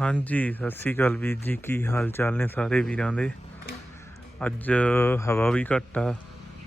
ਹਾਂਜੀ, ਸਤਿ ਸ੍ਰੀ ਅਕਾਲ ਵੀਰ ਜੀ, ਕੀ ਹਾਲ ਚਾਲ ਨੇ ਸਾਰੇ ਵੀਰਾਂ ਦੇ? ਅੱਜ ਹਵਾ ਵੀ ਘੱਟ ਆ,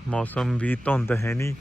ਮੌਸਮ ਵੀ ਧੁੰਦ ਹੈ ਨਹੀਂ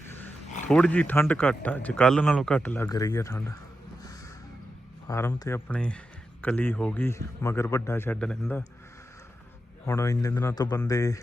ਥੋੜੀ ਜੀ ਠੰਡ ਘੱਟ ਆ, ਅੱਜ ਕੱਲ ਨਾਲੋਂ ਘੱਟ ਲੱਗ ਰਹੀ ਆ ਠੰਡ। ਫਾਰਮ ਤੇ ਆਪਣੇ ਕਲੀ ਹੋ ਗਈ, ਮਗਰ ਵੱਡਾ ਸ਼ੈੱਡ ਰਹਿੰਦਾ ਹੁਣ ਇੰਨੇ ਦਿਨਾਂ ਤੋਂ ਬੰਦੇ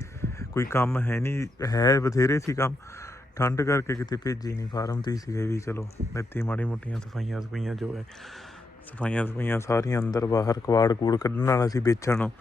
ਕੋਈ ਕੰਮ ਹੈ ਨਹੀਂ, ਹੈ ਬਥੇਰੇ ਸੀ ਕੰਮ, ਠੰਡ ਕਰਕੇ ਕਿਤੇ ਭੇਜੀ ਨਹੀਂ, ਫਾਰਮ ਤੇ ਹੀ ਸੀਗੇ ਵੀ ਚਲੋ ਇੱਥੇ ਮਾੜੀ ਮੋਟੀਆਂ ਸਫਾਈਆਂ ਸਫਾਈਆਂ ਜੋ ਹੈ। ਸਫਾਈਆਂ ਸਫਾਈਆਂ ਸਾਰੀਆਂ ਅੰਦਰ ਬਾਹਰ ਕਵਾੜ ਕੂੜ ਕੱਢਣ ਵਾਲਾ ਸੀ, ਵੇਚਣ। ਨੂੰ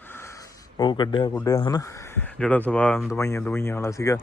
ਉਹ ਕੱਢਿਆ ਕੁੱਢਿਆ ਹਨਾ, ਜਿਹੜਾ ਸਵਾਨ ਦਵਾਈਆਂ ਦਵਾਈਆਂ ਵਾਲਾ ਸੀਗਾ।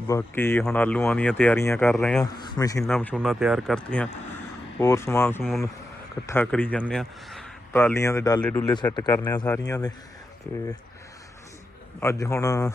ਬਾਕੀ ਹੁਣ ਆਲੂਆਂ ਦੀਆਂ ਤਿਆਰੀਆਂ ਕਰ ਰਹੇ ਆ ਮਸ਼ੀਨਾਂ ਮਸ਼ੂਨਾਂ ਤਿਆਰ ਕਰਤੀਆਂ। ਹੋਰ ਸਮਾਨ ਸਮੂਨ ਇਕੱਠਾ ਕਰੀ ਜਾਂਦੇ ਆ ਟਰਾਲੀਆਂ ਦੇ ਡਾਲੇ ਡੁੱਲੇ ਸੈੱਟ ਕਰਨੇ ਆ ਸਾਰੀਆਂ ਦੇ। ਤੇ ਅੱਜ ਹੁਣ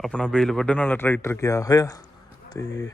ਆਪਣਾ ਬੇਲ ਵੱਢਣ ਵਾਲਾ ਟਰੈਕਟਰ ਗਿਆ ਹੋਇਆ। ਤੇ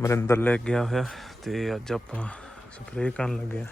ਮਰਿੰਦਰ ਲੈ ਗਿਆ ਹੋਇਆ। ਤੇ ਅੱਜ ਆਪਾਂ ਸਪਰੇਅ ਕਰਨ ਲੱਗੇ ਆ।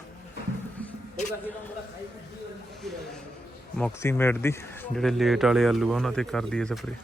ਮੌਕਸੀ ਮੇਡ ਦੀ, ਜਿਹੜੇ ਲੇਟ ਵਾਲੇ ਆਲੂ ਆ, ਉਹਨਾਂ ਤੇ ਕਰਦੀ ਹੈ ਸਪਰੇ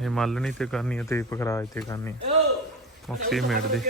ਇਹ ਮਾਲਣੀ ਤੇ ਕਰਨੀ ਹੈ ਤੇ ਪਖਰਾਜ ਤੇ ਕਰਨੀ ਹੈ ਮੌਕਸੀ ਦੀ।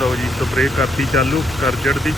ਲਓ ਜੀ, ਸਪਰੇਅ ਕਰਤੀ ਚਾਲੂ ਕਰਜੜ ਦੀ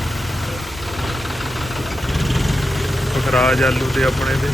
ਪਖਰਾਜ ਆਲੂ ਦੇ ਆਪਣੇ ਦੇ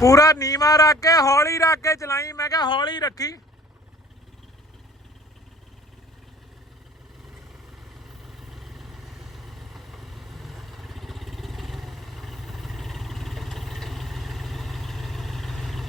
ਪੂਰਾ ਨੀਵਾ ਰੱਖ ਕੇ, ਹੌਲੀ ਰੱਖ ਕੇ ਚਲਾਈ। ਮੈਂ ਕਿਹਾ ਹੌਲੀ ਰੱਖੀ।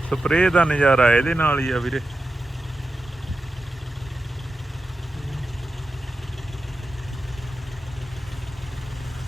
ਸਪਰੇਅ ਦਾ ਨਜ਼ਾਰਾ ਇਹਦੇ ਨਾਲ ਹੀ ਆ ਵੀਰੇ।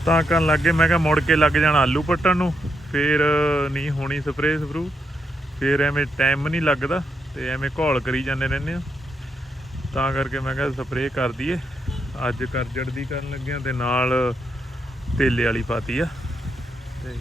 ਤਾਂ ਕਰਨ ਲੱਗੇ ਮੈਂ ਕਿਹਾ ਮੁੜ ਕੇ ਲੱਗ ਜਾਣਾ ਆਲੂ ਪੱਟਣ ਨੂੰ। ਫੇਰ ਨਹੀਂ ਹੋਣੀ ਸਪਰੇਅ ਸਪਰੂ ਫੇਰ ਐਵੇਂ ਟਾਈਮ ਨਹੀਂ ਲੱਗਦਾ ਤੇ ਐਵੇਂ ਘੋਲ ਕਰੀ ਜਾਂਦੇ ਰਹਿੰਦੇ ਆ ਤਾਂ ਕਰਕੇ ਮੈਂ ਕਿਹਾ ਸਪਰੇਅ ਕਰ ਦਈਏ। ਅੱਜ ਕਰਜੜ ਦੀ ਕਰਨ ਲੱਗਿਆ ਆ ਤੇ ਨਾਲ ਤੇਲੇ ਵਾਲੀ ਪਾਤੀ ਆ। ਤੇ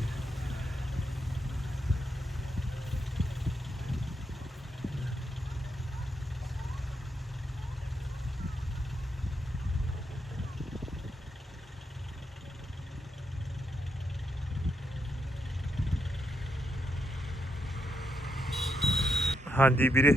ਹਾਂਜੀ ਵੀਰੇ,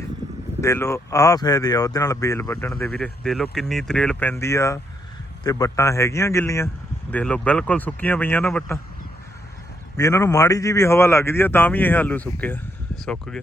ਦੇ ਲੋ ਆਹ ਫਾਇਦੇ ਆ ਉਹਦੇ ਨਾਲ ਬੇਲ ਵੱਢਣ ਦੇ ਵੀਰੇ। ਦੇ ਲੋ ਕਿੰਨੀ ਤਰੇਲ ਪੈਂਦੀ ਆ ਤੇ ਬੱਟਾਂ ਹੈਗੀਆਂ ਗਿੱਲੀਆਂ। ਦੇਖ ਲਓ, ਬਿਲਕੁਲ ਸੁੱਕੀਆਂ ਪਈਆਂ ਨਾ ਬੱਟਾਂ ਵੀ ਇਹਨਾਂ ਨੂੰ ਮਾੜੀ ਜੀ ਵੀ ਹਵਾ ਲੱਗਦੀ ਆ, ਤਾਂ ਵੀ ਇਹ ਆਲੂ ਸੁੱਕੇ ਸੁੱਕ ਗਿਆ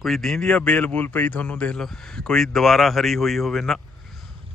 ਕੋਈ ਦੀਂਦੀ ਆ, ਬੇਲ ਬੂਲ ਪਈ ਤੁਹਾਨੂੰ, ਦੇਖ ਲਓ। ਕੋਈ ਦੁਬਾਰਾ ਹਰੀ ਹੋਈ ਹੋਵੇ ਨਾ।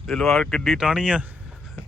ਦੇਖ ਲਓ ਆ ਕਿੱਡੀ ਟਾਣੀ ਆ।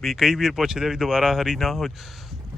ਵੀ ਕਈ ਵੀਰ ਪੁੱਛਦੇ ਵੀ ਦੁਬਾਰਾ ਹਰੀ ਨਾ ਹੋ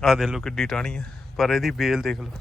ਆ ਦੇਖ ਲਓ ਕਿੱਡੀ ਟਾਣੀ ਆ। ਪਰ ਇਹਦੀ ਬੇਲ ਦੇਖ ਲਓ।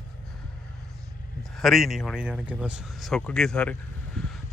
ਹਰੀ ਨਹੀਂ ਹੋਣੀ ਜਾਣ ਕੇ ਬਸ ਸੁੱਕ ਗਏ ਸਾਰੇ।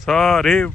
ਸਾਰੇ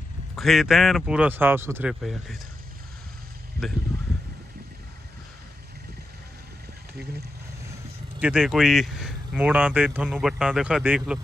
ਖੇਤ ਐਨ ਪੂਰਾ ਸਾਫ਼ ਸੁਥਰੇ ਪਏ ਆ ਖੇਤ। ਦੇਖ ਲਓ। ਠੀਕ ਨਹੀਂ? ਕਿਤੇ ਕੋਈ ਮੋੜਾਂ ਤੇ ਤੁਹਾਨੂੰ ਬੱਟਾਂ ਦਿਖਾ, ਦੇਖ ਲਓ।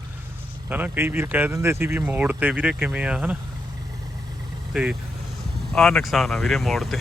ਹਨਾ, ਕਈ ਵੀਰ ਕਹਿ ਦਿੰਦੇ ਸੀ ਵੀ ਮੋੜ ਤੇ ਵੀਰੇ ਕਿਵੇਂ ਆ, ਹਨਾ? ਤੇ ਆ ਨੁਕਸਾਨ ਆ ਵੀਰੇ ਮੋੜ ਤੇ।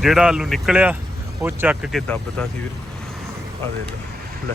ਜਿਹੜਾ ਆਲੂ ਨਿਕਲਿਆ, ਉਹ ਚੱਕ ਕੇ ਦੱਬਤਾ ਸੀ ਵੀਰੇ। ਆ ਦੇਖ ਲੈ।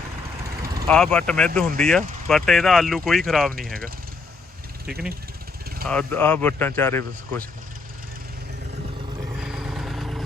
ਆ ਬੱਟ ਮਿੱਧ ਹੁੰਦੀ ਆ ਬਟ ਇਹਦਾ ਆਲੂ ਕੋਈ ਖਰਾਬ ਨਹੀਂ ਹੈਗਾ। ਠੀਕ ਨਹੀਂ ਆ ਆ ਬੱਟਾਂ ਚਾਰੇ ਬਸ ਕੁਛ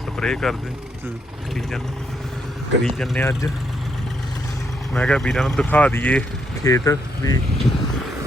ਸਪਰੇਅ ਕਰ ਦੇ ਕਰੀ ਜਾਂਦੇ। ਕਰੀ ਜੰਨੇ ਅੱਜ। ਮੈਂ ਕਿਹਾ ਵੀਰਾਂ ਨੂੰ ਦਿਖਾ ਦਈਏ ਖੇਤ ਵੀ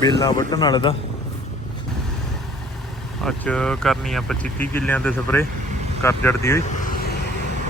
ਬੇਲਾਂ ਵੱਢਣ ਵਾਲੇ ਦਾ। ਅੱਜ ਕਰਨੀ ਆ 25 30 ਕਿੱਲਿਆਂ ਤੇ ਸਪਰੇਅ ਕਰ ਜੜਦੀ ਹੋਈ।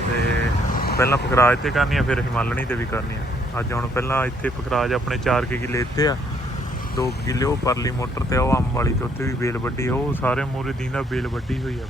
ਤੇ ਪਹਿਲਾਂ ਫਕਰਾਜ ਤੇ ਕਰਨੀ ਆ, ਫਿਰ ਹਿਮਾਲਣੀ ਤੇ ਵੀ ਕਰਨੀ ਆ। ਅੱਜ ਹੁਣ ਪਹਿਲਾਂ ਇੱਥੇ ਪਕਰਾਜ ਆਪਣੇ 4 ਕਿੱਲੇ ਇੱਥੇ ਆ। 2 ਕਿੱਲੇ ਉਹ ਪਰਲੀ ਮੋਟਰ ਤੇ ਆ, ਉਹ ਅੰਬ ਵਾਲੀ ਤੇ ਉੱਥੇ ਵੀ ਬੇਲ ਵੱਡੀ ਆ, ਉਹ ਸਾਰੇ ਮੂਰੇ ਦੀਂਦਾ ਬੇਲ ਵੱਡੀ ਹੋਈ ਆ।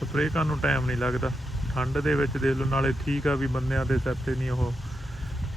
ਸਪਰੇਅ ਕਰਨ ਨੂੰ ਟਾਈਮ ਨਹੀਂ ਲੱਗਦਾ। ਠੰਡ ਦੇ ਵਿੱਚ ਦੇਖ ਲਓ ਨਾਲੇ ਠੀਕ ਆ ਵੀ ਬੰਦਿਆਂ ਦੇ ਸਿਰ ਤੇ ਨਹੀਂ ਉਹ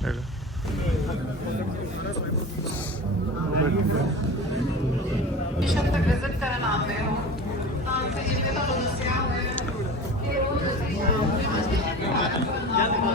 ਹੈਗਾ। ਮਿਸ਼ਨ ਵਿਜ਼ਿਟ ਕਰਨ ਆਉਂਦੇ ਹੋ। ਤਾਂ ਤੇ ਜਿਵੇਂ ਤੁਹਾਨੂੰ ਦੱਸਿਆ ਹੋਇਆ ਕਿ ਉਹ ਜਿਹੜੀ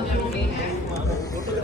ਜ਼ਰੂਰੀ ਹੈ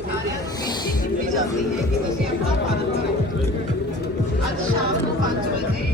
ਸਾਰਿਆਂ ਨੂੰ ਬੇਨਤੀ ਕੀਤੀ ਜਾਂਦੀ ਹੈ ਕਿ ਤੁਸੀਂ ਆਪਣਾ ਪਾਲਣ ਕਰੋ। ਅੱਜ ਸ਼ਾਮ ਨੂੰ 5 ਵਜੇ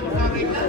ਰੋਟਾਵੇਟਰ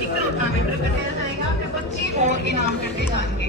ਇੱਕ ਰੋਟਾਵੇਟਰ ਕੱਢਿਆ ਜਾਏਗਾ ਤੇ 25 ਹੋਰ ਇਨਾਮ ਕੱਢੇ ਜਾਣਗੇ।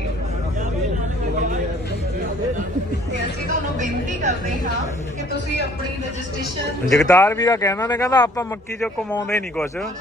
ਤੇ ਅਸੀਂ ਤੁਹਾਨੂੰ ਬੇਨਤੀ ਕਰਦੇ ਹਾਂ ਕਿ ਤੁਸੀਂ ਆਪਣੀ ਰਜਿਸਟ੍ਰੇਸ਼ਨ ਜਗਤਾਰ ਵੀਰਾ ਕਹਿੰਦਾ ਨੇ ਕਹਿੰਦਾ ਆਪਾਂ ਮੱਕੀ ਚੋਂ ਕਮਾਉਂਦੇ ਨਹੀਂ ਕਰਾਓ।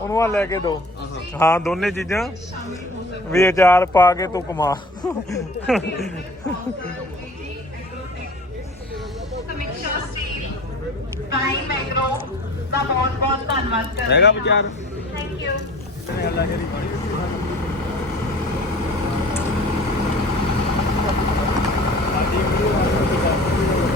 ਉਹਨੂੰ ਆ ਲੈ ਕੇ ਦੋ। ਹਾਂ ਦੋਨੇ ਚੀਜ਼ਾਂ ਵੀ ਅਚਾਰ ਪਾ ਕੇ ਤੂੰ ਕਮਾ। ਟਾਈਮ ਐਗਰੋ ਦਾ ਬਹੁਤ ਬਹੁਤ ਧੰਨਵਾਦ ਕਰਦੇ ਹੈਗਾ ਵਿਚਾਰ। ਥੈਂਕ ਯੂ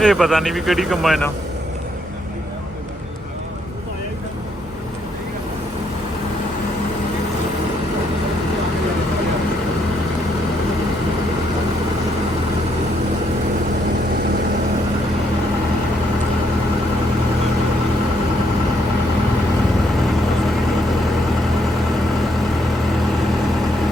ਇਹ ਪਤਾ ਨਹੀਂ ਵੀ ਕਿਹੜੀ ਕੰਬਾਈਨ ਆ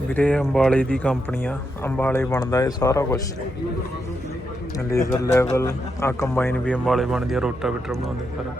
ਵੀਰੇ ਅੰਬਾਲੇ ਦੀ ਕੰਪਨੀ ਆ ਅੰਬਾਲੇ ਬਣਦਾ ਇਹ ਸਾਰਾ ਕੁਝ ਲੇਜ਼ਰ ਲੈਵਲ ਆ ਕੰਬਾਈਨ ਵੀ ਅੰਬਾਲੇ ਬਣਦੀ ਆ ਰੋਟਾਵੇਟਰ ਬਣਾਉਂਦੇ ਸਾਰਾ।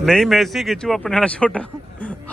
ਨਹੀਂ, ਮੈਸੀ ਖਿੱਚੂ ਆਪਣੇ ਵਾਲਾ ਛੋਟਾ।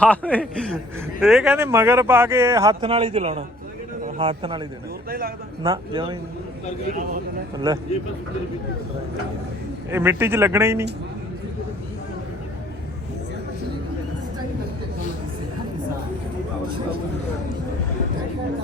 ਹਾਂ ਇਹ ਕਹਿੰਦੇ ਮਗਰ ਪਾ ਕੇ ਹੱਥ ਨਾਲ ਹੀ ਚਲਾਉਣਾ। ਹੱਥ ਨਾਲ ਹੀ ਦੇਣਾ। ਨਾ ਜਿਉਂ ਹੀ ਨਹੀਂ। ਲੈ। ਇਹ ਮਿੱਟੀ 'ਚ ਲੱਗਣਾ ਹੀ ਨਹੀਂ।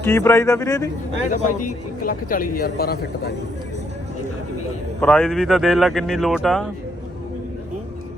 ਕੀ ਪ੍ਰਾਈਸ ਆ ਵੀਰੇ ਇਹਦੀ? ਐ ਤਾਂ ਬਾਈ ਜੀ 1 ਲੱਖ 40 ਹਜ਼ਾਰ 12 ਫਿੱਟ ਦਾ ਜੀ। ਪ੍ਰਾਈਸ ਵੀ ਤਾਂ ਦੇਖ ਲੈ ਕਿੰਨੀ ਲੋਟ ਆ।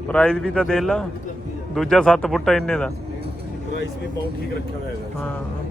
ਪ੍ਰਾਈਸ ਵੀ ਤਾਂ ਦੇਖ ਲੈ। ਦੂਜਾ 7 ਫੁੱਟ ਆ ਇੰਨੇ ਦਾ। ਪ੍ਰਾਈਸ ਵੀ ਬਹੁਤ ਠੀਕ ਰੱਖਿਆ ਹੋਇਆ ਹੈਗਾ। ਹਾਂ।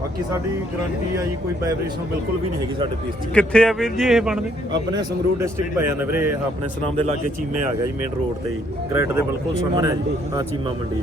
ਬਾਕੀ ਸਾਡੀ ਗਾਰੰਟੀ ਆ ਜੀ ਕੋਈ ਵਾਈਬ੍ਰੇਸ਼ਨ ਬਿਲਕੁਲ ਵੀ ਨਹੀਂ ਹੈਗੀ ਸਾਡੇ ਪੀਸ 'ਚ। ਕਿੱਥੇ ਆ ਵੀਰ ਜੀ ਇਹ ਬਣਦੇ? ਆਪਣੇ ਸੰਗਰੂਰ ਡਿਸਟ੍ਰਿਕਟ ਪੈ ਜਾਂਦਾ ਵੀਰੇ ਆਪਣੇ ਸਨਾਮ ਦੇ ਲਾਗੇ ਚੀਮੇ ਆ ਗਿਆ ਜੀ ਮੇਨ ਰੋਡ ਤੇ ਜੀ। ਗ੍ਰੈਡ ਦੇ ਬਿਲਕੁਲ ਸਾਹਮਣੇ ਆ ਜੀ। ਹਾਂ ਚੀਮਾ ਮੰਡੀ।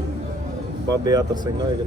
ਬਾਬੇ ਆਤਰ ਸਿੰਘ ਹੋਏਗਾ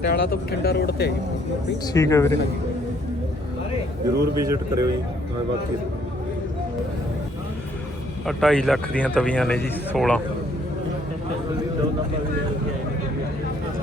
ਪਟਿਆਲਾ ਤੋਂ ਬਠਿੰਡਾ ਰੋਡ ਤੇ ਹੈ ਜੀ ਠੀਕ ਹੈ ਵੀਰੇ। ਜਰੂਰ ਵਿਜ਼ਿਟ ਕਰਿਓ ਜੀ ਹਾਂ ਬਾਕੀ ਆ 2.5 ਲੱਖ ਦੀਆਂ ਤਵੀਆਂ ਨੇ ਜੀ 16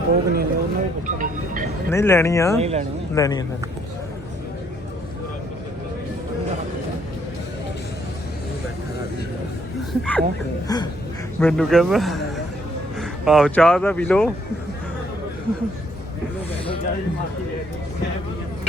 ਉਹ ਨਹੀਂ ਨੇ ਉਹਨਾਂ ਨੂੰ ਪੁੱਛੋ। ਨਹੀਂ ਲੈਣੀ ਆ। ਨਹੀਂ ਲੈਣੀ। ਲੈਣੀ ਆ ਲੈਣੀ। ਮੈਨੂੰ ਕਹਿੰਦਾ ਆਹੋ ਚਾਹ ਦਾ ਪੀ ਲੋ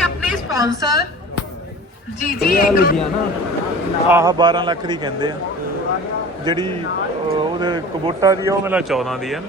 ਆਪਣੇ ਸਪਾਂਸਰ ਜੀ ਜੀ ਐਗਰੋ ਲੁਧਿਆਣਾ ਆਹ 12 ਲੱਖ ਦੀ ਕਹਿੰਦੇ ਆ। ਜਿਹੜੀ ਉਹਦੇ ਕਬੋਟਾ ਦੀ ਆ ਉਹ ਮੇਲਾ 14 ਦੀ ਹੈ ਨਾ।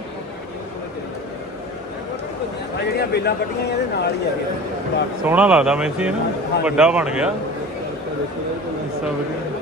ਆ ਜਿਹੜੀਆਂ ਬੇਲਾਂ ਕੱਢੀਆਂ ਇਹਦੇ ਨਾਲ ਹੀ ਆ ਗਿਆ। ਸੋਹਣਾ ਲੱਗਦਾ ਮੈਸੀ ਹੈ ਨਾ ਵੱਡਾ ਬਣ ਗਿਆ। ਹਿੱਸਾ ਵਧੀਆ।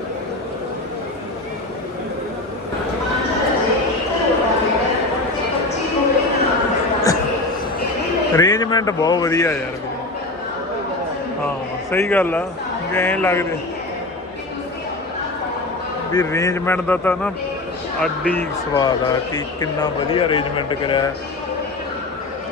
ਅਰੇਂਜਮੈਂਟ ਬਹੁਤ ਵਧੀਆ ਯਾਰ ਹਾਂ, ਸਹੀ ਗੱਲ ਆ। ਐਂ ਲੱਗਦੇ। ਵੀ ਅਰੇਂਜਮੈਂਟ ਦਾ ਤਾਂ ਨਾ ਅੱਡੀ ਸਵਾਦ ਆ ਕਿ ਕਿੰਨਾ ਵਧੀਆ ਅਰੇਂਜਮੈਂਟ ਕਰਿਆ। ਹੈ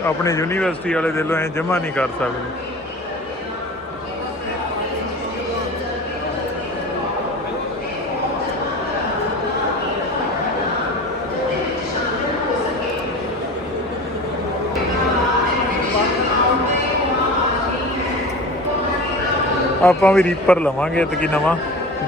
ਆਪਣੇ ਯੂਨੀਵਰਸਿਟੀ ਵਾਲੇ ਦਿਲੋਂ ਐ ਜਮਾ ਨਹੀਂ ਕਰ ਸਕਦੇ। ਆਪਾਂ ਵੀ ਰੀਪਰ ਲਵਾਂਗੇ ਇਤਕੀ ਨਵਾਂ।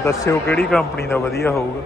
ਦੱਸਿਓ ਕਿਹੜੀ ਕੰਪਨੀ ਦਾ ਵਧੀਆ ਹੋਊਗਾ।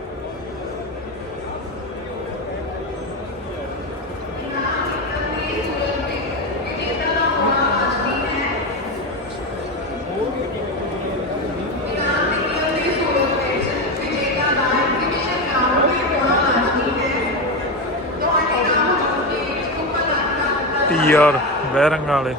ਟੀਆਰ ਬਹਿਰੰਗਾਂ ਵਾਲੇ।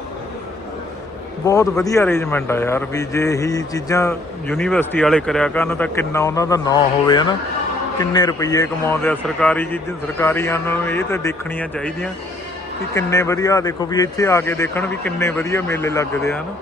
ਬਹੁਤ ਵਧੀਆ ਅਰੇਂਜਮੈਂਟ ਆ ਯਾਰ, ਵੀ ਜੇ ਇਹੀ ਚੀਜ਼ਾਂ ਯੂਨੀਵਰਸਿਟੀ ਵਾਲੇ ਕਰਿਆ ਕਰਨ ਤਾਂ ਕਿੰਨਾ ਉਹਨਾਂ ਦਾ ਨਾਂ ਹੋਵੇ, ਹਨਾ? ਕਿੰਨੇ ਰੁਪਏ ਕਮਾਉਂਦੇ ਆ ਸਰਕਾਰੀ ਚੀਜ਼ਾਂ ਸਰਕਾਰੀ ਹਨ ਨੂੰ ਇਹ ਤਾਂ ਦੇਖਣੀਆਂ ਚਾਹੀਦੀਆਂ ਕਿ ਕਿੰਨੇ ਵਧੀਆ ਦੇਖੋ ਵੀ ਇੱਥੇ ਆ ਕੇ ਦੇਖਣ ਵੀ ਕਿੰਨੇ ਵਧੀਆ ਮੇਲੇ ਲੱਗਦੇ ਆ, ਹਨਾ?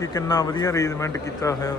ਕਿ ਕਿੰਨਾ ਵਧੀਆ ਅਰੇਂਜਮੈਂਟ ਕੀਤਾ ਹੋਇਆ।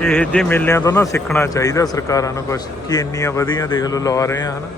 ਇਹ ਜੇ ਮੇਲਿਆਂ ਤੋਂ ਨਾ ਸਿੱਖਣਾ ਚਾਹੀਦਾ ਸਰਕਾਰਾਂ ਨੂੰ ਕੁਝ ਕਿ ਇੰਨੀਆਂ ਵਧੀਆ ਦੇਖ ਲਓ, ਲਾ ਰਹੇ ਆ ਹਨਾ।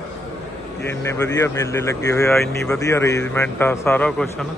ਕਿ ਇੰਨੇ ਵਧੀਆ ਮੇਲੇ ਲੱਗੇ ਹੋਏ ਆ, ਇੰਨੀ ਵਧੀਆ ਅਰੇਂਜਮੈਂਟ ਆ, ਸਾਰਾ ਕੁਝ ਹਨਾ।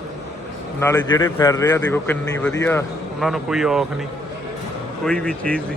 ਨਾਲੇ ਜਿਹੜੇ ਫਿਰ ਰਹੇ ਆ, ਦੇਖੋ ਕਿੰਨੀ ਵਧੀਆ, ਉਹਨਾਂ ਨੂੰ ਕੋਈ ਔਖ ਨਹੀਂ, ਕੋਈ ਵੀ ਚੀਜ਼ ਦੀ।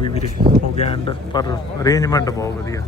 ਵੀ ਵੀਰੇ, ਹੋ ਗਿਆ ਐਂਡ ਪਰ ਅਰੇਂਜਮੈਂਟ ਬਹੁਤ ਵਧੀਆ।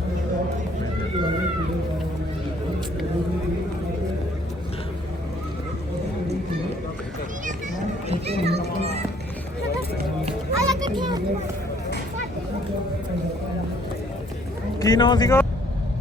ਕੀ ਨਾਮ ਸੀਗਾ?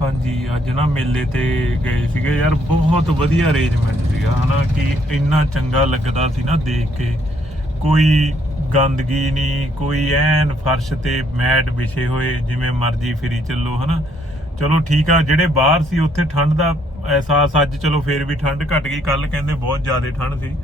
ਹਾਂਜੀ, ਅੱਜ ਨਾ ਮੇਲੇ ਤੇ ਗਏ ਸੀਗੇ ਯਾਰ, ਬਹੁਤ ਵਧੀਆ ਅਰੇਂਜਮੈਂਟ ਸੀਗਾ, ਹਨਾ, ਕਿ ਇੰਨਾ ਚੰਗਾ ਲੱਗਦਾ ਸੀ ਨਾ ਦੇਖ ਕੇ। ਕੋਈ ਗੰਦਗੀ ਨਹੀਂ, ਕੋਈ ਐਨ ਫਰਸ਼ ਤੇ ਮੈਟ ਵਿਛੇ ਹੋਏ, ਜਿਵੇਂ ਮਰਜ਼ੀ ਫਿਰੀ ਚੱਲੋ, ਹਨਾ? ਚਲੋ ਠੀਕ ਆ, ਜਿਹੜੇ ਬਾਹਰ ਸੀ ਉੱਥੇ ਠੰਡ ਦਾ ਅਹਿਸਾਸ, ਅੱਜ ਚਲੋ ਫੇਰ ਵੀ ਠੰਡ ਘਟ ਗਈ ਕੱਲ ਕਹਿੰਦੇ ਬਹੁਤ ਜ਼ਿਆਦਾ ਠੰਡ ਸੀ।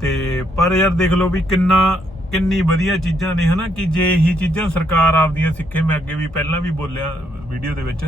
ਤੇ ਪਰ ਯਾਰ ਦੇਖ ਲਓ ਵੀ ਕਿੰਨਾ, ਕਿੰਨੀ ਵਧੀਆ ਚੀਜ਼ਾਂ ਨੇ, ਹਨਾ? ਕਿ ਜੇ ਇਹੀ ਚੀਜ਼ਾਂ ਸਰਕਾਰ ਆਪਦੀਆਂ ਸਿੱਖੇ, ਮੈਂ ਅੱਗੇ ਵੀ ਪਹਿਲਾਂ ਵੀ ਬੋਲਿਆ ਵੀਡੀਓ ਦੇ ਵਿੱਚ,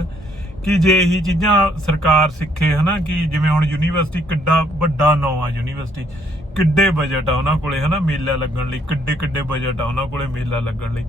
ਕਿ ਜੇ ਇਹੀ ਚੀਜ਼ਾਂ ਸਰਕਾਰ ਸਿੱਖੇ, ਹਨਾ? ਕਿ ਜਿਵੇਂ ਹੁਣ ਯੂਨੀਵਰਸਿਟੀ ਕਿੱਡਾ ਵੱਡਾ ਨਾਂ ਆ ਯੂਨੀਵਰਸਿਟੀ ਕਿੱਡੇ ਬਜਟ ਆ ਉਹਨਾਂ ਕੋਲੇ, ਹਨਾ, ਮੇਲਾ ਲੱਗਣ ਲਈ, ਕਿੱਡੇ ਕਿੱਡੇ ਬਜਟ ਆ ਉਹਨਾਂ ਕੋਲੇ ਮੇਲਾ ਲੱਗਣ ਲਈ।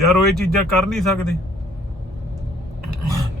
ਯਾਰ, ਉਹ ਇਹ ਚੀਜ਼ਾਂ ਕਰ ਨਹੀਂ ਸਕਦੇ।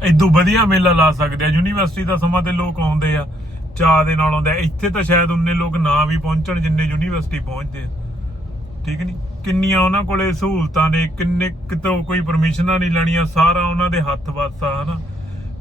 ਇਦੋਂ ਵਧੀਆ ਮੇਲਾ ਲਾ ਸਕਦੇ ਆ। ਯੂਨੀਵਰਸਿਟੀ ਦਾ ਸਮਾਂ ਤੇ ਲੋਕ ਆਉਂਦੇ ਆ ਚਾਹ ਦੇ ਨਾਲ ਆਉਂਦੇ ਆ। ਇੱਥੇ ਤਾਂ ਸ਼ਾਇਦ ਉਨੇ ਲੋਕ ਨਾ ਵੀ ਪਹੁੰਚਣ ਜਿੰਨੇ ਯੂਨੀਵਰਸਿਟੀ ਪਹੁੰਚਦੇ ਆ। ਠੀਕ ਨਹੀਂ ਕਿੰਨੀਆਂ ਉਹਨਾਂ ਕੋਲੇ ਸਹੂਲਤਾਂ ਨੇ, ਕਿੰਨੇ ਕਿਤੋਂ ਕੋਈ ਪਰਮਿਸ਼ਨਾਂ ਨਹੀਂ ਲੈਣੀਆਂ, ਸਾਰਾ ਉਹਨਾਂ ਦੇ ਹੱਥ ਵੱਸ ਹਨਾ।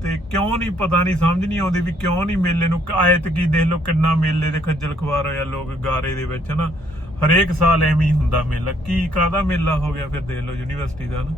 ਤੇ ਕਿਉਂ ਨਹੀਂ ਪਤਾ, ਨਹੀਂ ਸਮਝ ਨਹੀਂ ਆਉਂਦੀ ਵੀ ਕਿਉਂ ਨਹੀਂ ਮੇਲੇ ਨੂੰ ਆਇਤ ਕੀ ਦੇਖ ਲਓ ਕਿੰਨਾ ਮੇਲੇ ਦੇ ਖੱਜਲ ਖਵਾਰ ਹੋਇਆ ਲੋਕ ਗਾਰੇ ਦੇ ਵਿੱਚ, ਹਨਾ? ਹਰੇਕ ਸਾਲ ਐਵੇਂ ਹੀ ਹੁੰਦਾ ਮੇਲਾ। ਕੀ, ਕਾਹਦਾ ਮੇਲਾ ਹੋ ਗਿਆ ਫਿਰ ਦੇਖ ਲਓ ਯੂਨੀਵਰਸਿਟੀ ਦਾ ਨਾ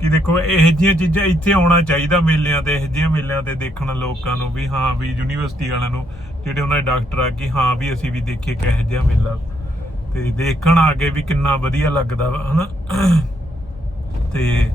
ਕਿ ਦੇਖੋ, ਇਹੋ ਜਿਹੀਆਂ ਚੀਜ਼ਾਂ ਇੱਥੇ ਆਉਣਾ ਚਾਹੀਦਾ ਮੇਲਿਆਂ ਤੇ, ਇਹ ਜਿਹੀਆਂ ਮੇਲਿਆਂ ਤੇ ਦੇਖਣ ਲੋਕਾਂ ਨੂੰ ਵੀ, ਹਾਂ ਵੀ ਯੂਨੀਵਰਸਿਟੀ ਵਾਲਿਆਂ ਨੂੰ, ਜਿਹੜੇ ਉਹਨਾਂ ਦੇ ਡਾਕਟਰ ਆ ਕਿ ਹਾਂ ਵੀ ਅਸੀਂ ਵੀ ਦੇਖੀਏ ਕਿਹੋ ਜਿਹਾ ਮੇਲਾ। ਤੇ ਦੇਖਣ ਆ ਕੇ ਵੀ ਕਿੰਨਾ ਵਧੀਆ ਲੱਗਦਾ ਵਾ, ਹਨਾ? ਤੇ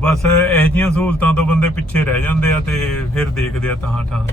ਬਸ ਇਹੋ ਜਿਹੀਆਂ ਸਹੂਲਤਾਂ ਤੋਂ ਬੰਦੇ ਪਿੱਛੇ ਰਹਿ ਜਾਂਦੇ ਆ ਤੇ ਫਿਰ ਦੇਖਦੇ ਆ ਤਾਂ ਠਾਂ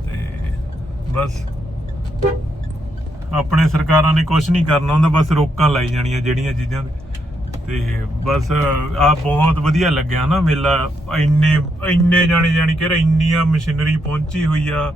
ਤੇ ਬਸ ਆਪਣੇ ਸਰਕਾਰਾਂ ਨੇ ਕੁਝ ਨਹੀਂ ਕਰਨਾ ਹੁੰਦਾ, ਬਸ ਰੋਕਾਂ ਲਾਈ ਜਾਣੀਆਂ ਜਿਹੜੀਆਂ ਚੀਜ਼ਾਂ ਤੇ ਬਸ ਆ ਬਹੁਤ ਵਧੀਆ ਲੱਗਿਆ ਨਾ ਮੇਲਾ। ਇੰਨੇ ਇੰਨੇ ਜਾਣੇ ਜਾਣੀ ਕਿ ਇੰਨੀਆਂ ਮਸ਼ੀਨਰੀ ਪਹੁੰਚੀ ਹੋਈ ਆ।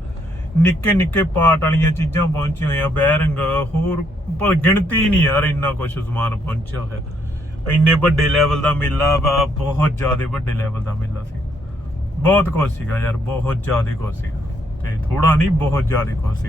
ਨਿੱਕੇ ਨਿੱਕੇ ਪਾਰਟ ਵਾਲੀਆਂ ਚੀਜ਼ਾਂ ਪਹੁੰਚੀਆਂ ਹੋਈਆਂ, ਬੈਰਿੰਗ, ਹੋਰ ਪਰ ਗਿਣਤੀ ਨਹੀਂ ਯਾਰ, ਇੰਨਾ ਕੁਝ ਸਮਾਨ ਪਹੁੰਚਿਆ ਹੋਇਆ। ਇੰਨੇ ਵੱਡੇ ਲੈਵਲ ਦਾ ਮੇਲਾ ਵਾ, ਬਹੁਤ ਜ਼ਿਆਦਾ ਵੱਡੇ ਲੈਵਲ ਦਾ ਮੇਲਾ ਸੀ। ਬਹੁਤ ਕੁਝ ਸੀਗਾ ਯਾਰ, ਬਹੁਤ ਜ਼ਿਆਦਾ ਕੁਝ ਸੀਗਾ। ਤੇ ਥੋੜਾ ਨਹੀਂ, ਬਹੁਤ ਜ਼ਿਆਦਾ ਕੁਝ ਸੀ।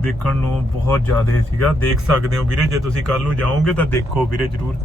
ਦੇਖਣ ਨੂੰ ਬਹੁਤ ਜ਼ਿਆਦਾ ਸੀਗਾ। ਦੇਖ ਸਕਦੇ ਹੋ ਵੀਰੇ, ਜੇ ਤੁਸੀਂ ਕੱਲ ਨੂੰ ਜਾਓਗੇ ਤਾਂ ਦੇਖੋ ਵੀਰੇ ਜਰੂਰ।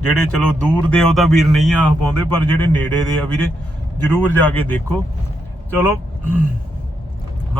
ਜਿਹੜੇ ਚਲੋ ਦੂਰ ਦੇ ਉਹ ਤਾਂ ਵੀਰ ਨਹੀਂ ਆ ਪਾਉਂਦੇ, ਪਰ ਜਿਹੜੇ ਨੇੜੇ ਦੇ ਆ ਵੀਰੇ, ਜਰੂਰ ਜਾ ਕੇ ਦੇਖੋ। ਚਲੋ,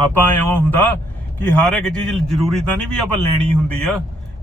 ਆਪਾਂ ਐਂ ਹੁੰਦਾ ਕਿ ਹਰ ਇੱਕ ਚੀਜ਼ ਜ਼ਰੂਰੀ ਤਾਂ ਨਹੀਂ ਵੀ ਆਪਾਂ ਲੈਣੀ ਹੁੰਦੀ ਆ।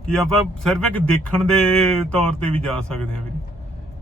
ਕਿ ਆਪਾਂ ਸਿਰਫ ਇੱਕ ਦੇਖਣ ਦੇ ਤੌਰ ਤੇ ਵੀ ਜਾ ਸਕਦੇ ਆ ਵੀਰੇ,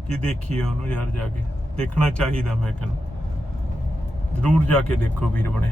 ਕਿ ਦੇਖੀਏ ਉਹਨੂੰ ਯਾਰ ਜਾ ਕੇ। ਦੇਖਣਾ ਚਾਹੀਦਾ ਮੈਂ ਕਹਿੰਦਾ। ਜਰੂਰ ਜਾ ਕੇ ਦੇਖੋ ਵੀਰ ਬਣੇ।